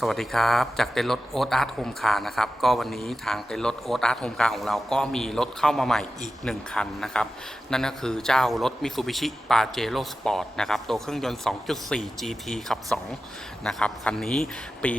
สวัสดีครับ จากเต็นท์รถโอ๊ตอาร์ตโฮมคาร์นะครับ ก็วันนี้ทางเต็นท์รถโอ๊ตอาร์ตโฮมคาร์ของเราก็มีรถเข้ามาใหม่อีก 1 คันนะครับ นั่นก็คือเจ้ารถ Mitsubishi Pajero Sport นะครับ ตัวเครื่องยนต์ 2.4 GT ขับ 2 นะครับ คันนี้ปี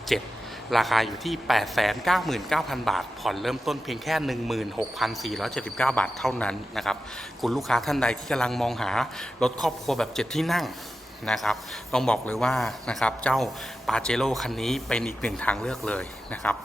2017ราคาอยู่ที่ 899,000 บาท ผ่อนเริ่มต้นเพียงแค่ 16,479 บาทเท่านั้นนะครับ คุณลูกค้าท่านใดที่กำลังมองหารถครอบครัวแบบ 7 ที่นั่ง นะครับ ต้องบอกเลยว่านะครับเจ้าปาเจโร่คันนี้เป็นอีกหนึ่งทางเลือกเลยนะครับ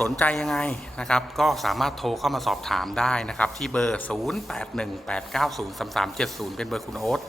สนใจยังไงนะครับ ก็สามารถโทรเข้ามาสอบถามได้นะครับ ที่เบอร์ 0818903370 เป็นเบอร์คุณโอ๊ต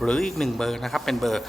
หรืออีกหนึ่งเบอร์นะครับ เป็นเบอร์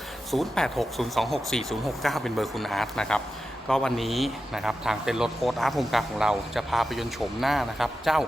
0860264069 เป็นเบอร์คุณอาร์ตนะครับก็วันนี้นะครับทางเต็นรถโอ๊ตอาร์ตโฮมการของเราจะพาไปยนต์โฉมหน้านะครับ เจ้า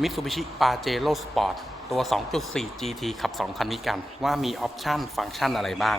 Mitsubishi Pajero Sport ตั ตัว 2.4 GT ขับ 2 คันนี้กัน ว่ามีออปชันฟังก์ชันอะไรบ้าง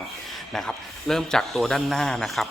นะครับ เริ่มจากตัวด้านหน้านะครับ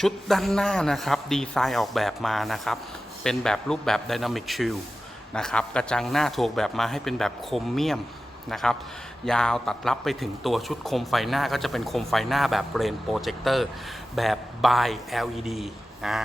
ชุดด้านหน้านะครับ ดีไซน์ออกแบบมานะครับ เป็นแบบรูปแบบ Dynamic Shield นะครับ กระจังหน้าถูกแบบมาให้เป็นแบบโครเมียมนะครับ ยาวตัดรับไปถึงตัวชุดโคมไฟหน้าก็จะเป็นโคมไฟหน้าแบบเรนโปรเจคเตอร์แบบ by LED อ่า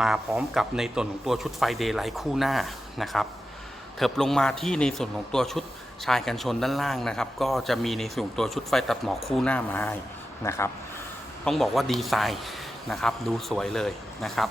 มาพร้อมกับในส่วนของตัวชุดไฟเดย์ไลท์คู่หน้านะครับ เถิบลงมาที่ในส่วนของตัวชุดชายกันชนด้านล่างนะครับ ก็จะมีในส่วนของตัวชุดไฟตัดหมอกคู่หน้ามาให้นะครับ ต้องบอกว่าดีไซน์นะครับ ดูสวยเลยนะครับ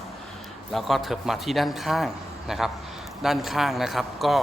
แล้วก็เถิบมาที่ด้านข้างนะครับ ด้านข้างนะครับ ก็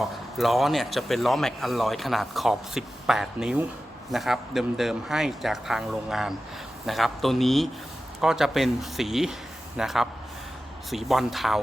ล้อเนี่ยจะเป็นล้อแม็กอลลอยขนาดขอบ 18 นิ้วนะครับ เดิมๆให้จากทางโรงงานนะครับ ตัวนี้ก็จะเป็นสีนะครับ สีบอลเทา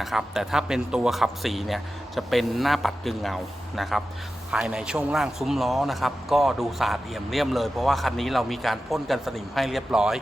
นะครับ แต่ถ้าเป็นตัวขับสีเนี่ยจะเป็นหน้าปัดกึ่งเงานะครับ ภายในช่วงล่างซุ้มล้อนะครับ ก็ดูสะอาดเอี่ยมเรียมเลย เพราะว่าคันนี้เรามีการพ่นกันสนิมให้เรียบร้อย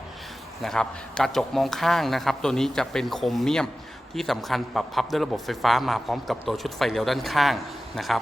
นะครับ กระจกมองข้างนะครับ ตัวนี้จะเป็นโครเมียมที่สำคัญปรับพับด้วยระบบไฟฟ้ามาพร้อมกับตัวชุดไฟเลี้ยวด้านข้างนะครับ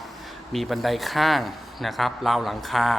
มีบันไดข้างนะครับราวหลังคา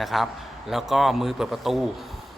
นะครับ แล้วก็มือเปิดประตู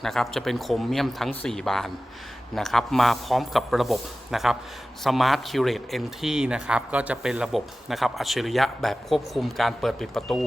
นะครับจะเป็นโครเมียมทั้ง 4 บานนะครับมาพร้อมกับระบบนะครับ Smart Curate Entry นะครับก็จะเป็นระบบนะครับอัจฉริยะแบบควบคุมการเปิดปิดประตู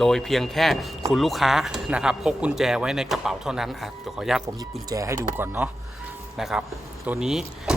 โดยเพียงแค่คุณลูกค้านะครับพกกุญแจไว้ในกระเป๋าเท่านั้นอะเดี๋ยวขออนุญาตผมหยิบกุญแจให้ดูก่อนเนาะนะครับตัวนี้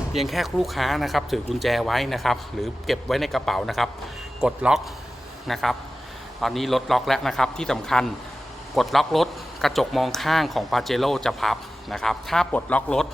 เพียงแค่ลูกค้านะครับถือกุญแจไว้นะครับ หรือเก็บไว้ในกระเป๋านะครับ กดล็อกนะครับ ตอนนี้รถล็อกแล้วนะครับที่สำคัญ กดล็อกรถกระจกมองข้างของปาเจโร่จะพับนะครับ ถ้าปลดล็อกรถ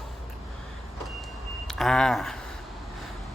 อ่า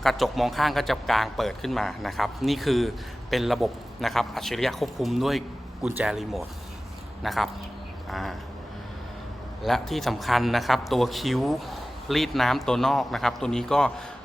กระจกมองข้างก็จะกลางเปิดขึ้นมานะครับ นี่คือเป็นระบบนะครับอัจฉริยะควบคุมด้วยกุญแจรีโมทนะครับและที่สำคัญนะครับตัวคิ้ว รีดน้ำตัวนอกนะครับ ตัวนี้ก็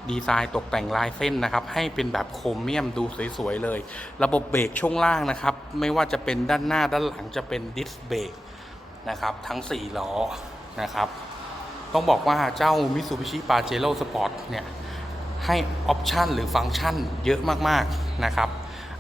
ดีไซน์ตกแต่งลายเส้นนะครับ ให้เป็นแบบโครเมียมดูสวยๆเลย ระบบเบรกช่วงล่างนะครับ ไม่ว่าจะเป็นด้านหน้าด้านหลังจะเป็นดิสเบรกนะครับ ทั้ง 4 ล้อนะครับ ต้องบอกว่าเจ้า Mitsubishi Pajero Sport เนี่ย ให้ออปชันหรือฟังก์ชันเยอะมากๆนะครับ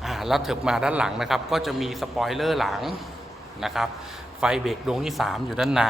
อ่าแล้วเถิบมาด้านหลังนะครับ ก็จะมีสปอยเลอร์หลังนะครับ ไฟเบรกดวงที่ 3 อยู่ด้านใน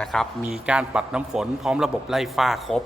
นะครับ มีการปัดน้ำฝนพร้อมระบบไล่ฟ้าครบ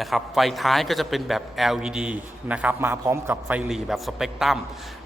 นะครับไฟท้ายก็จะเป็นแบบ LED นะครับมาพร้อมกับไฟหลีแบบสเปกตรัม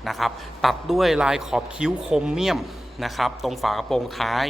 นะครับตัดด้วยลายขอบคิ้วโครเมียมนะครับตรงฝากระโปรงท้าย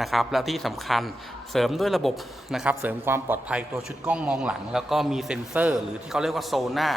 นะครับและที่สำคัญเสริมด้วยระบบนะครับเสริมความปลอดภัยตัวชุดกล้องมองหลัง แล้วก็มีเซ็นเซอร์ หรือที่เขาเรียกว่าโซน่า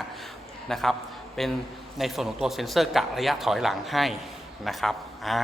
นะครับเป็นในส่วนของตัวเซ็นเซอร์กะระยะถอยหลังให้นะครับอ่า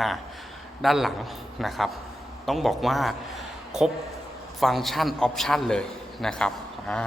ด้านหลังนะครับ ต้องบอกว่า ครบฟังก์ชันออปชันเลยนะครับอ่า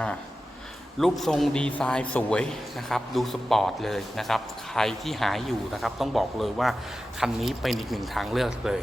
รูปทรงดีไซน์สวยนะครับ ดูสปอร์ตเลยนะครับ ใครที่หาอยู่นะครับ ต้องบอกเลยว่าคันนี้เป็นอีกหนึ่งทางเลือกเลย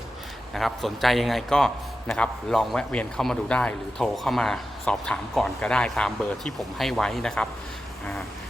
นะครับ สนใจยังไงก็นะครับลองแวะเวียนเข้ามาดูได้ หรือโทรเข้ามาสอบถามก่อนก็ได้ตามเบอร์ที่ผมให้ไว้นะครับ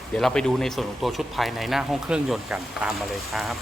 เดี๋ยวเราไปดูในส่วนของตัวชุดภายในหน้าห้องเครื่องยนต์กันตามมาเลยครับ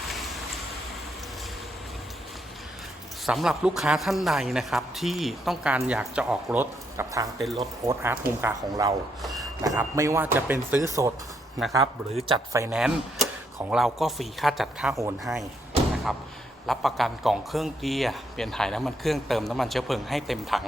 สำหรับลูกค้าท่านใดนะครับที่ต้องการอยากจะออกรถกับทางเต็นรถโอ๊ตอาร์ตโฮมคาของเรานะครับไม่ว่าจะเป็นซื้อสดนะครับหรือจัดไฟแนนซ์ของเราก็ฟรีค่าจัดค่าโอนให้นะครับรับประกันกล่องเครื่องเกียร์เปลี่ยนถ่ายน้ำมันเครื่องเติมน้ำมันเชื้อเพลิงให้เต็มถัง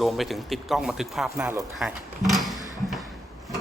รวมไปถึงติดกล้องบันทึกภาพหน้ารถให้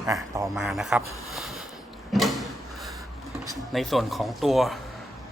อะต่อมานะครับ ในส่วนของตัว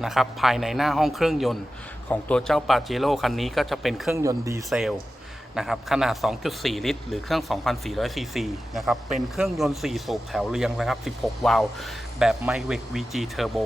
นะครับภายในหน้าห้องเครื่องยนต์ ของตัวเจ้าปาเจโร่คันนี้ก็จะเป็นเครื่องยนต์ดีเซลนะครับขนาด 2.4 ลิตร หรือเครื่อง 2,400 ซีซีนะครับ เป็นเครื่องยนต์ 4 สูบแถวเรียงนะครับ 16 วาล์วแบบ m y w e c VG Turbo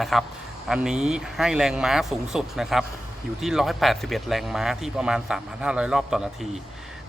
นะครับ อันนี้ให้แรงม้าสูงสุดนะครับ อยู่ที่ 181 แรงม้าที่ประมาณ 3,500 รอบต่อนาที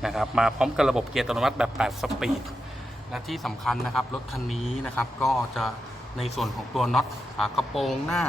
นะครับ มาพร้อมกับระบบเกียร์อัตโนมัติแบบ 8 สปีด และที่สำคัญนะครับ รถคันนี้นะครับก็จะในส่วนของตัวน็อตฝากระโปรงหน้า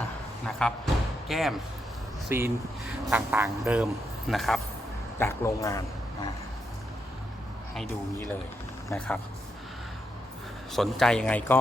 นะครับ แก้ม ซีนต่างๆเดิมนะครับ จากโรงงานให้ดูนี้เลยนะครับ สนใจยังไงก็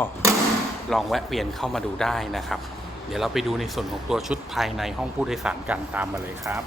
ลองแวะเวียนเข้ามาดูได้นะครับ เดี๋ยวเราไปดูในส่วนของตัวชุดภายในห้องผู้โดยสารกันตามมาเลยครับ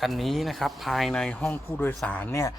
คันนี้นะครับภายในห้องผู้โดยสารเนี่ย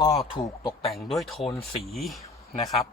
ก็ถูกตกแต่งด้วยโทนสีนะครับ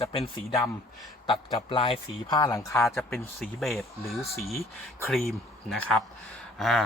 จะเป็นสีดำตัดกับลายสีผ้าหลังคาจะเป็นสีเบจหรือสีครีมนะครับอ่า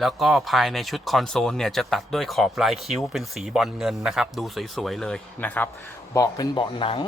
แล้วก็ภายในชุดคอนโซลเนี่ยจะตัดด้วยขอบลายคิ้วเป็นสีบอลเงินนะครับ ดูสวยๆเลยนะครับเบาะเป็นเบาะหนัง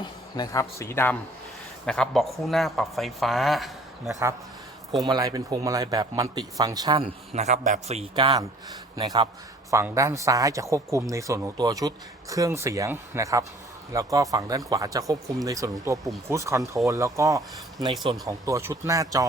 นะครับ สีดำนะครับเบาะคู่หน้าปรับไฟฟ้านะครับพวงมาลัยเป็นพวงมาลัยแบบมัลติฟังก์ชันนะครับแบบ4ก้านนะครับ ฝั่งด้านซ้ายจะควบคุมในส่วนของตัวชุดเครื่องเสียงนะครับ แล้วก็ฝั่งด้านขวาจะควบคุมในส่วนของตัวปุ่มคูสคอนโทรลแล้วก็ในส่วนของตัวชุดหน้าจอ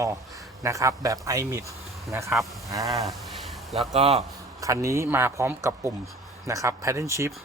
นะครับ แบบ iMid นะครับอ่าแล้วก็คันนี้มาพร้อมกับปุ่มนะครับ Pattern Shift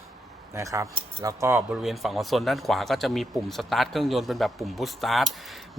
นะครับ แล้วก็บริเวณฝั่งคอนโซลด้านขวาก็จะมีปุ่มสตาร์ทเครื่องยนต์เป็นแบบปุ่ม Push Start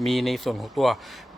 มีในส่วนของตัว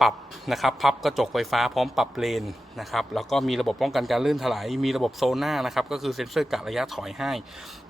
ปรับนะครับ พับกระจกไฟฟ้าพร้อมปรับเลนนะครับ แล้วก็มีระบบป้องกันการลื่นถลาย มีระบบโซน่านะครับ ก็คือเซ็นเซอร์กะระยะถอยให้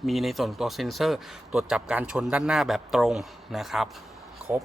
มีในส่วนของตัวเซ็นเซอร์ตรวจจับการชนด้านหน้าแบบตรงนะครับ ครบ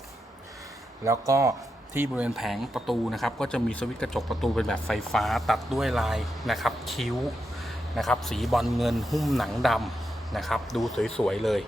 แล้วก็ที่บริเวณแผงประตูนะครับ ก็จะมีสวิตช์กระจกประตูเป็นแบบไฟฟ้าตัดด้วยลายนะครับ คิ้วนะครับ สีบอลเงินหุ้มหนังดำ นะครับ ดูสวยๆเลย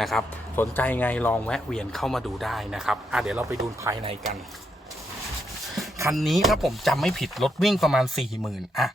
นะครับ สนใจไงลองแวะเวียนเข้ามาดูได้นะครับอะเดี๋ยวเราไปดูภายในกัน คันนี้ถ้าผมจำไม่ผิดรถวิ่งประมาณ4 0,000อะ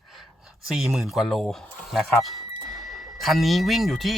40,000กว่าโลนะครับคันนี้วิ่งอยู่ที่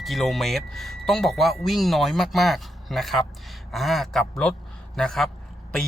46,744 กิโลเมตร ต้องบอกว่าวิ่งน้อยมากๆนะครับ อ่า กับรถนะครับ ปี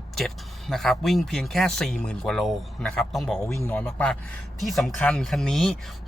2017 นะครับ วิ่งเพียงแค่ 40,000 กว่าโลนะครับ ต้องบอกว่าวิ่งน้อยมาก ๆ ที่สำคัญคันนี้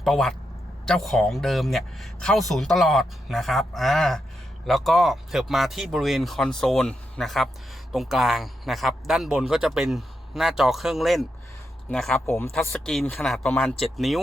ประวัติเจ้าของเดิมเนี่ย เข้าศูนย์ตลอดนะครับอ่าแล้วก็เถิบมาที่บริเวณคอนโซลนะครับ ตรงกลางนะครับ ด้านบนก็จะเป็นหน้าจอเครื่องเล่นนะครับผมทัชสกรีนขนาดประมาณ 7 นิ้ว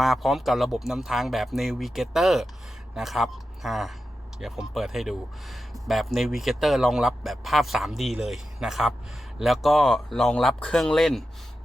มาพร้อมกับระบบนำทางแบบ Navigator นะครับอ่า เดี๋ยวผมเปิดให้ดู แบบ Navigator รองรับแบบภาพ 3D เลยนะครับ แล้วก็รองรับเครื่องเล่น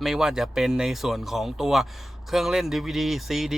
ไม่ว่าจะเป็นในส่วนของตัวเครื่องเล่น DVD CD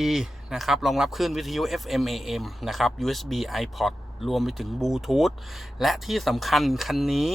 นะครับ รองรับคลื่นวิทยุ FM AM นะครับ USB iPod รวมไปถึงบลูทูธและที่สำคัญคันนี้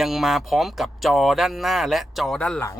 ยังมาพร้อมกับจอด้านหน้าและจอด้านหลัง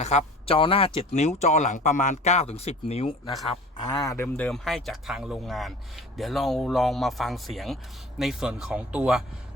นะครับ จอหน้า 7 นิ้วจอหลังประมาณ 9-10 นิ้วนะครับอ่าเดิมๆให้จากทางโรงงาน เดี๋ยวเราลองมาฟังเสียงในส่วนของตัว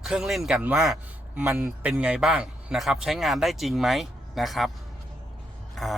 เครื่องเล่นกันว่ามันเป็นไงบ้างนะครับ ใช้งานได้จริงไหมนะครับอ่า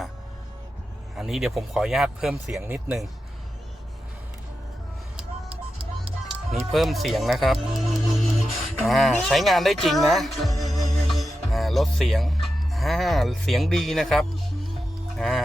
อันนี้เดี๋ยวผมขออนุญาตเพิ่มเสียงนิดนึงนี่เพิ่มเสียงนะครับอ่าใช้งานได้จริงนะอ่าลดเสียงอ่าเสียงดีนะครับ อ่า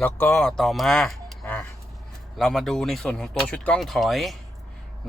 แล้วก็ต่อมาอ่าเรามาดูในส่วนของตัวชุดกล้องถอย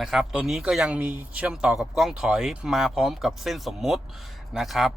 นะครับ ตัวนี้ก็ยังมีเชื่อมต่อกับกล้องถอยมาพร้อมกับเส้นสมมุตินะครับ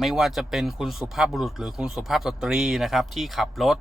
ไม่ว่าจะเป็นคุณสุภาพบุรุษหรือคุณสุภาพสตรีนะครับ ที่ขับรถ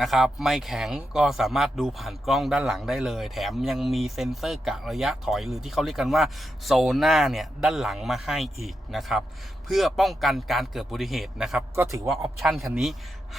นะครับ ไม่แข็งก็สามารถดูผ่านกล้องด้านหลังได้เลย แถมยังมีเซ็นเซอร์กะระยะถอยหรือที่เขาเรียกกันว่าโซน่าเนี่ยด้านหลังมาให้อีกนะครับ เพื่อป้องกันการเกิดอุบัติเหตุนะครับ ก็ถือว่าออปชันคันนี้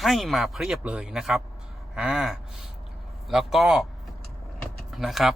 ให้มาเพียบเลยนะครับอ่าแล้วก็นะครับ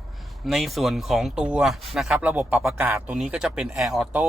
ในส่วนของตัวนะครับระบบปรับอากาศตัวนี้ก็จะเป็น Air Auto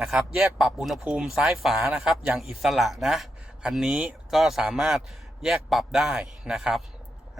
นะครับแยกปรับอุณหภูมิซ้ายฝานะครับ อย่างอิสระนะ คันนี้ก็สามารถ แยกปรับได้นะครับ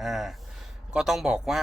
อ่าก็ต้องบอกว่า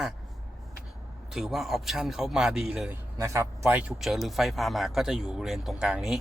ถือว่าออปชันเขามาดีเลยนะครับ ไฟฉุกเฉินหรือไฟพามากก็จะอยู่บริเวณตรงกลางนี้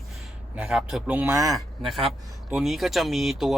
นะครับเถิบลงมานะครับ ตัวนี้ก็จะมีตัว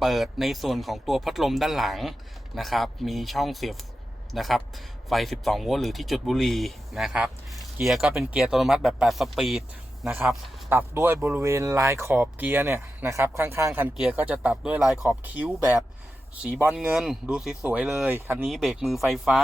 เปิดในส่วนของตัวพัดลมด้านหลังนะครับ มีช่องเสียบนะครับ ไฟ 12 โวลต์หรือที่จุดบุหรี่นะครับ เกียร์ก็เป็นเกียร์อัตโนมัติแบบ 8 สปีด นะครับ ตัดด้วยบริเวณลายขอบเกียร์เนี่ยนะครับข้างๆคันเกียร์ก็จะตัดด้วยลายขอบคิ้วแบบสีบอลเงิน ดูสสวยเลย คันนี้เบรกมือไฟฟ้า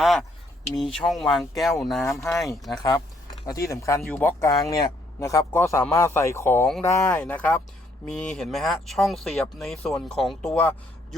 มีช่องวางแก้วน้ำให้นะครับและที่สำคัญยูบ็อกกลางเนี่ยนะครับก็สามารถใส่ของได้นะครับ มีเห็นไหมฮะช่องเสียบในส่วนของตัว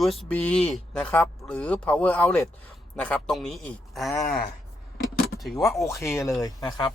USB นะครับ หรือ power outlet นะครับ ตรงนี้อีก อ่า ถือว่าโอเคเลยนะครับ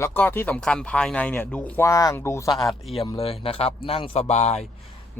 แล้วก็ที่สำคัญภายในเนี่ยดูกว้างดูสะอาดเอี่ยมเลยนะครับ นั่งสบาย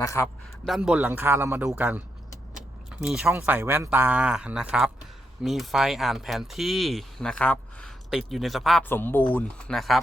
นะครับ ด้านบนหลังคาเรามาดูกัน มีช่องใส่แว่นตานะครับ มีไฟอ่านแผนที่นะครับ ติดอยู่ในสภาพสมบูรณ์นะครับ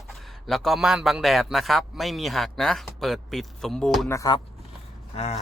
แล้วก็ม่านบังแดดนะครับ ไม่มีหักนะ เปิดปิดสมบูรณ์นะครับ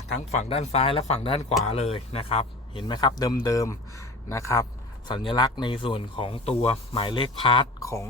ทั้งฝั่งด้านซ้ายและฝั่งด้านขวาเลยนะครับ เห็นไหมครับเดิมๆนะครับ สัญลักษณ์ในส่วนของตัวหมายเลขพาร์ทของ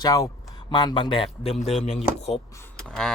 เจ้า ม่านบังแดดเดิมๆยังอยู่ครบอ่า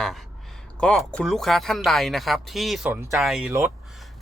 ก็คุณลูกค้าท่านใดนะครับที่สนใจรถ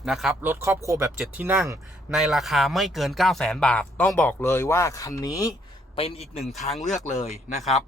นะครับรถครอบครัวแบบ 7 ที่นั่ง ในราคาไม่เกิน 9 0 0 0 0 0 บาท ต้องบอกเลยว่าคันนี้เป็นอีกหนึ่งทางเลือกเลยนะครับ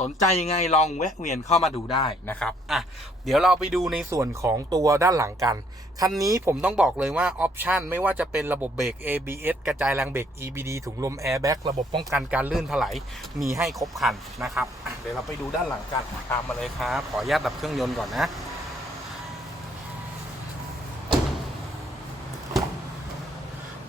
สนใจยังไงลองแวะเวียนเข้ามาดูได้นะครับอะเดี๋ยวเราไปดูในส่วนของตัวด้านหลังกันคันนี้ผมต้องบอกเลยว่าออปชันไม่ว่าจะเป็นระบบเบรก ABS กระจายแรงเบรก EBD ถุงลมแอร์แบ็กระบบป้องกันการลื่นถลายมีให้ครบครันนะครับเดี๋ยวเราไปดูด้านหลังกันตามมาเลยครับขออนุญาตดับเครื่องยนต์ก่อนนะ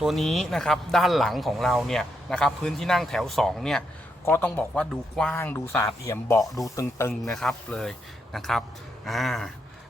ตัวนี้นะครับด้านหลังของเราเนี่ยนะครับพื้นที่นั่งแถว2เนี่ย ก็ต้องบอกว่าดูกว้างดูสะอาดเอี่ยมเบาะดูตึงๆนะครับเลยนะครับอ่า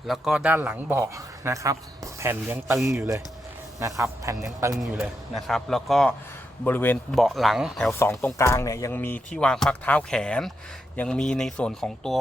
แล้วก็ด้านหลังเบาะนะครับ แผ่นยังตึงอยู่เลยนะครับ แผ่นยังตึงอยู่เลยนะครับ แล้วก็บริเวณเบาะหลังแถว 2 ตรงกลางเนี่ยยังมีที่วางพักเท้าแขน ยังมีในส่วนของตัว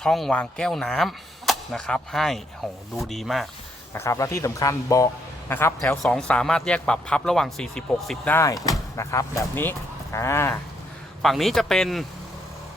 ช่องวางแก้วน้ำนะครับ ให้โหดูดีมากนะครับ และที่สำคัญเบาะนะครับ แถว 2 สามารถแยกปรับพับระหว่าง 40-60 ได้นะครับ แบบนี้อ่า ฝั่งนี้จะเป็น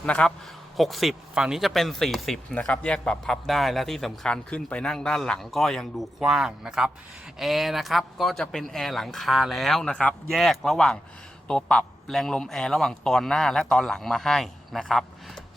นะครับ60 ฝั่งนี้จะเป็น 40 นะครับ แยกปรับพับได้และที่สำคัญขึ้นไปนั่งด้านหลังก็ยังดูกว้างนะครับแอร์นะครับก็จะเป็นแอร์หลังคาแล้วนะครับ แยกระหว่างตัวปรับแรงลมแอร์ระหว่างตอนหน้าและตอนหลังมาให้นะครับ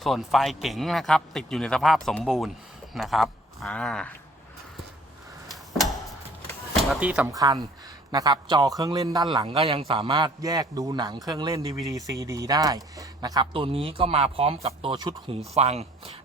ส่วนไฟเก๋งนะครับ ติดอยู่ในสภาพสมบูรณ์นะครับอ่าและที่สำคัญ นะครับจอเครื่องเล่นด้านหลังก็ยังสามารถแยกดูหนังเครื่องเล่น DVD CD ได้นะครับตัวนี้ก็มาพร้อมกับตัวชุดหูฟัง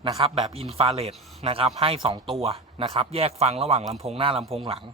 นะครับแบบอินฟราเรดนะครับให้ 2 ตัวนะครับแยกฟังระหว่างลำโพงหน้าลำโพงหลัง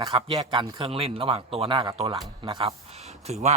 นะครับแยกกันเครื่องเล่นระหว่างตัวหน้ากับตัวหลังนะครับถือว่า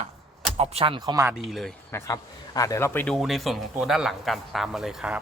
ออปชันเข้ามาดีเลยนะครับอะเดี๋ยวเราไปดูในส่วนของตัวด้านหลังกันตามมาเลยครับ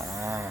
อ่า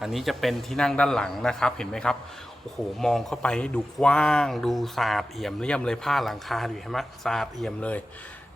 อันนี้จะเป็นที่นั่งด้านหลังนะครับเห็นไหมครับโอ้โหมองเข้าไปดูกว้าง ดูสะอาดเอี่ยมเลี่ยมเลยผ้าหลังคาดูเห็นไหมสะอาดเอี่ยมเลย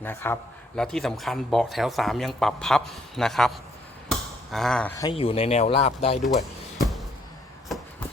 นะครับ แล้วที่สำคัญเบาะแถว 3 ยังปรับพับนะครับอ่าให้อยู่ในแนวราบได้ด้วย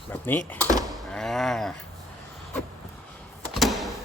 แบบนี้อ่า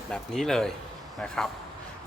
แบบนี้เลยนะครับ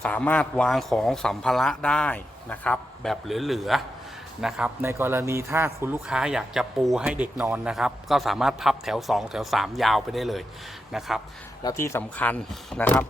สามารถวางของสัมภาระได้นะครับ แบบเหลือๆ นะครับในกรณีถ้าคุณลูกค้าอยากจะปูให้เด็กนอนนะครับ ก็สามารถพับแถว 2 แถว 3 ยาวไปได้เลยนะครับ แล้วที่สำคัญนะครับ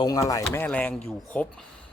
ลงอะไหล่แม่แรงอยู่ครบ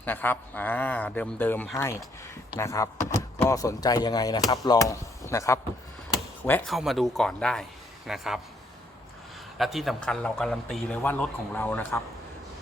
นะครับอ่าเดิมๆให้นะครับ ก็สนใจยังไงนะครับลองนะครับ แวะเข้ามาดูก่อนได้นะครับ และที่สำคัญเราการันตีเลยว่ารถของเรานะครับ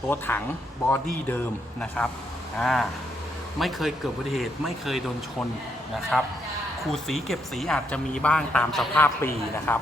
ตัวถังบอดี้เดิมนะครับอ่า ไม่เคยเกิดอุบัติเหตุ ไม่เคยโดนชนนะครับขูดสีเก็บสีอาจจะมีบ้างตามสภาพปีนะครับ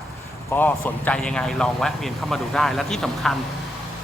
ก็สนใจยังไงลองแวะเวียนเข้ามาดูได้ และที่สำคัญ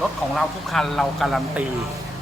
รถของเราทุกคันเราการันตี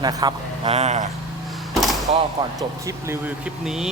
นะครับอ่าก็ก่อนจบคลิปรีวิวคลิปนี้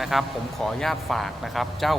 นะครับ ผมขออนุญาตฝากนะครับ เจ้า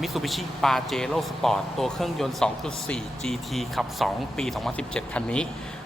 Mitsubishi Pajero Sport ตัวเครื่องยนต์ 2.4 GT ขับ 2 ปี 2017 คันนี้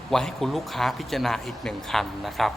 ไว้ให้คุณลูกค้าพิจารณาอีกหนึ่งคันนะครับ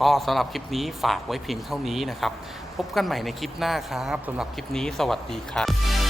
ก็สำหรับคลิปนี้ฝากไว้เพียงเท่านี้นะครับ พบกันใหม่ในคลิปหน้าครับสำหรับคลิปนี้สวัสดีครับ